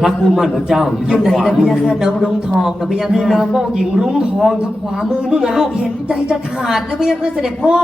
พระคู่มั่นของเจ้าอยู่อยู่ทางไหนขวานะมืพี่อยักษ์น้องรุ้งทองนะพี่ยักษ์ในนามว่าหญิงรุ้งทองทางขวามือนู่นนะลูกเห็นใจจะขาดนะพี่ยักษ์เสด็จพ่อ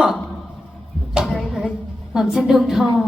ไหนไหนหม่อมฉันดวงทอง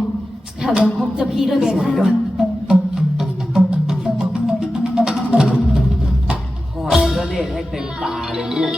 ถวายพบเจ้าพี่ด้วยไหมสวยคะด้วยทอดพระเนตรให้เต็มตาเลยลูก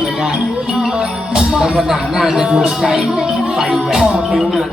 เป็นไงโอ้โหเป็นไงลักษณะน่าจะถูใจใส่แหวนข้อนิ้วนั่น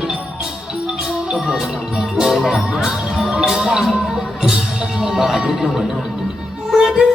ก็โผล่มาโอ้แหวนด้วยเราอายุน้อยหร่น้าเมื่อได้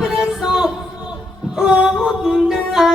ประสบพบหน้า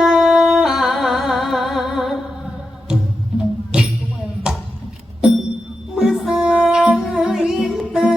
เมื่อสายตา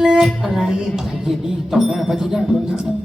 เล็กอะไรใจเย็นดิต่อหน้าพระธิดาของท่าน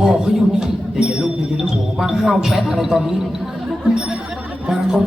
พ่อเขาอยู่นี่เดี๋ยวอย่าลูกอย่าลูกโอ้โหมาห้าวแฟดอะไรตอนนี้มาคน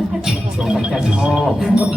สงสัยจะชอส่งคน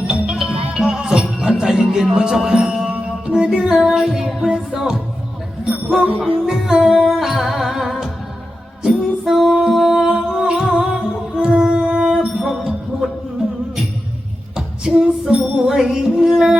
สมพันใจเย็นๆไว้เจ้าค่ะเมื่อได้ประสบพบหน้าจึงสองเพื่อพองพุดจึงสวยล้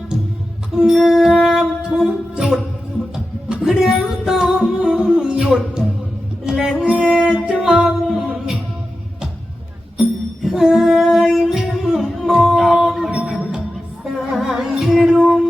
ำงามทุกจุดเพราะต้อง ยุด และจ้องเคยนั่งมองสายรุ้ง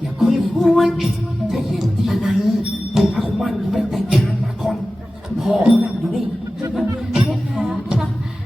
อย่าคุยที่พูพูดดใจเย็นดิอะไรปู่พระคุมันยังไม่แต่งงานมาก่อนพ่อนั่งอยู่นี่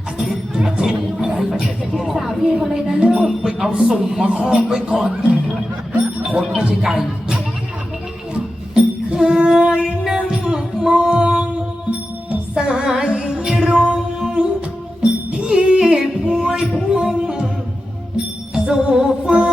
อาทิตย์อาทิตย์อะไรสาวพี่เขาเลยนะลูมึกงไปเอาสุ่มมาครอบไว้ก่อน คนไม่ใช่ไก่ สู่ฟ้า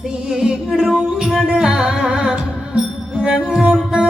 สีรุ้งดางามตา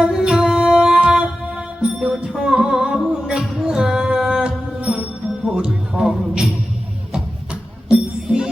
ดูท้องน้ำงานผุดพองสี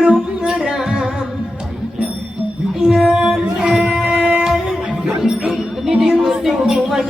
รุ้งรามงานแท้ยังสวย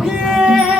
แพ้รุ้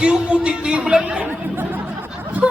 คิ้วกูติดดีไปแล้วพ่อ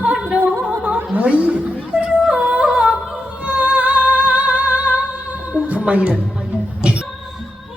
พ่อหนูเฮ้ยรูปงามอุ้มทำไมเนี่ย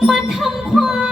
มาทำความ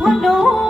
কখনো